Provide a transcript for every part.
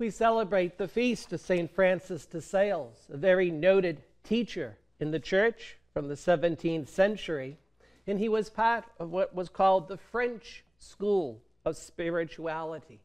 We celebrate the feast of St. Francis de Sales, a very noted teacher in the church from the 17th century, and he was part of what was called the French school of spirituality.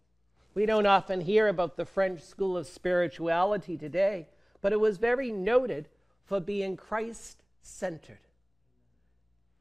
We don't often hear about the French school of spirituality today, but it was very noted for being Christ centered.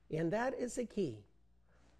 And that is a key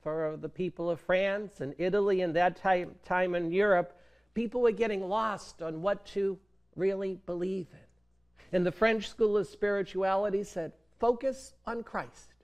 for the people of France and Italy and that time, time in Europe. People were getting lost on what to really believe in. And the French school of spirituality said, focus on Christ,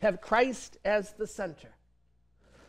have Christ as the center.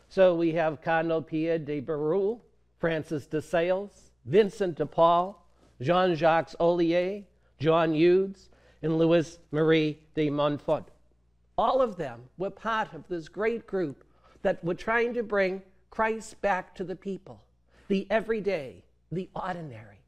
So we have Cardinal Pierre de Bérulle, Francis de Sales, Vincent de Paul, Jean Jacques Ollier, John Eudes, and Louis Marie de Montfort. All of them were part of this great group that were trying to bring Christ back to the people, the everyday, the ordinary.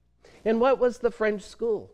And what was the French school?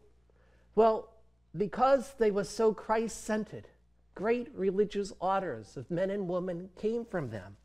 Well, because they were so Christ centered, great religious orders of men and women came from them.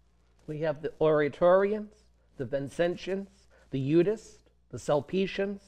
We have the Oratorians, the Vincentians, the Eudists, the Sulpicians,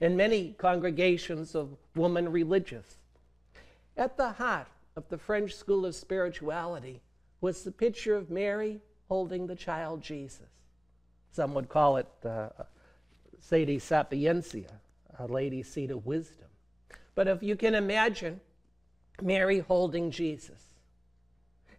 and many congregations of women religious. At the heart of the French school of spirituality was the picture of Mary holding the child Jesus. Some would call it uh, Sede Sapientia, a lady seat of wisdom. But if you can imagine Mary holding Jesus,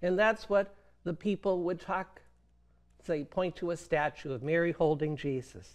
and that's what the people would talk, say, point to a statue of Mary holding Jesus,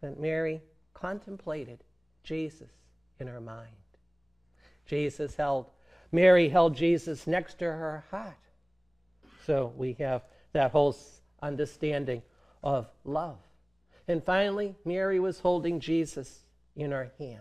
that Mary contemplated Jesus in her mind. Jesus held, Mary held Jesus next to her heart. So we have that whole understanding of love. And finally, Mary was holding Jesus in her hands.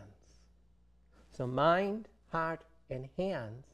So mind, heart, and hands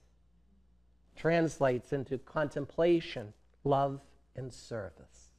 translates into contemplation, love, and service.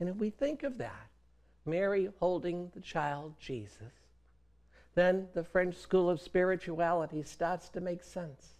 And if we think of that, Mary holding the child Jesus, then the French school of spirituality starts to make sense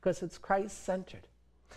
because it's Christ centered.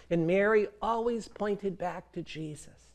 And Mary always pointed back to Jesus.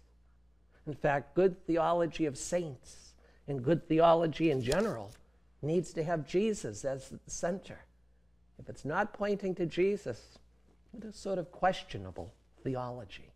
In fact, good theology of saints and good theology in general needs to have Jesus as the center. If it's not pointing to Jesus, it is sort of questionable theology.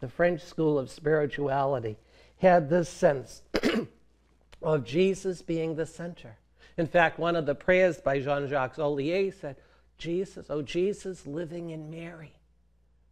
The French school of spirituality had this sense of Jesus being the center. In fact, one of the prayers by Jean Jacques Ollier said, Jesus, oh Jesus living in Mary,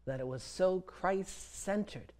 that it was so Christ centered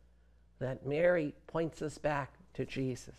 that Mary points us back to Jesus.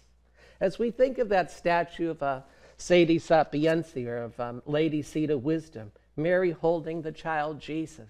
As we think of that statue of uh, Sede Sapientia, or of um, Lady Seat of Wisdom, Mary holding the child Jesus,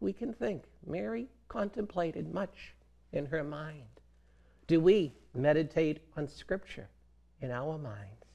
we can think Mary contemplated much in her mind. Do we meditate on Scripture in our minds?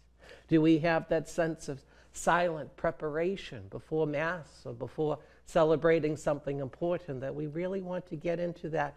Do we have that sense of silent preparation before Mass or before celebrating something important that we really want to get into that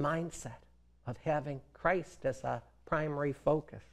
mindset of having Christ as a primary focus?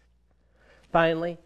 Finally,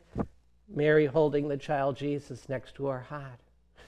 Mary holding the child Jesus next to her heart.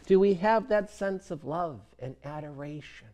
Do we have that sense of love and adoration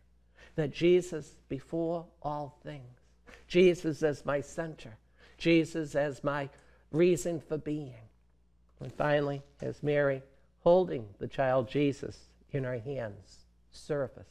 that Jesus before all things? Jesus as my center, Jesus as my reason for being. And finally, as Mary holding the child Jesus in her hands, service.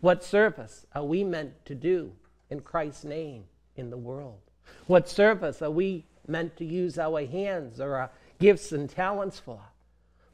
What service are we meant to do in Christ's name in the world? What service are we meant to use our hands or our gifts and talents for?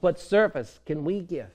What service can we give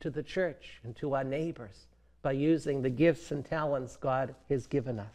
to the church and to our neighbors by using the gifts and talents God has given us?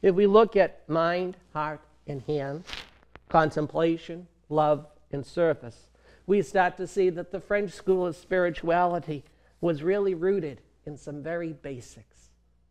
If we look at mind, heart, and hand, contemplation, love, and service, we start to see that the French school of spirituality was really rooted in some very basics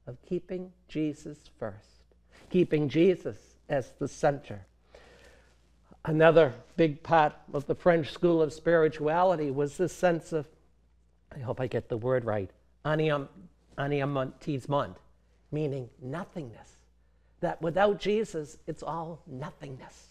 of keeping Jesus first, keeping Jesus as the center. Another big part of the French school of spirituality was this sense of, I hope I get the word right, anéantissement, meaning nothingness that without Jesus, it's all nothingness.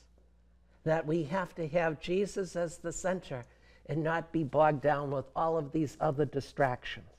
That we have to have Jesus as the center and not be bogged down with all of these other distractions.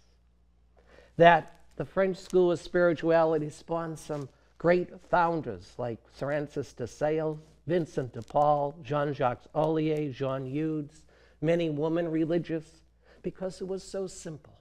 That the French school of spirituality spawned some great founders like Francis de Sales, Vincent de Paul, Jean Jacques Ollier, Jean Eudes, many women religious, because it was so simple.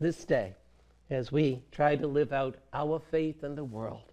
This day, as we try to live out our faith in the world,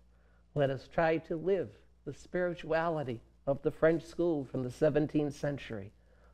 let us try to live the spirituality of the French school from the 17th century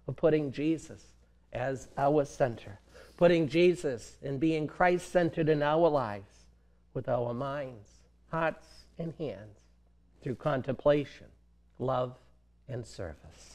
of putting Jesus as our center, putting Jesus and being Christ centered in our lives with our minds, hearts, and hands through contemplation, love, and service.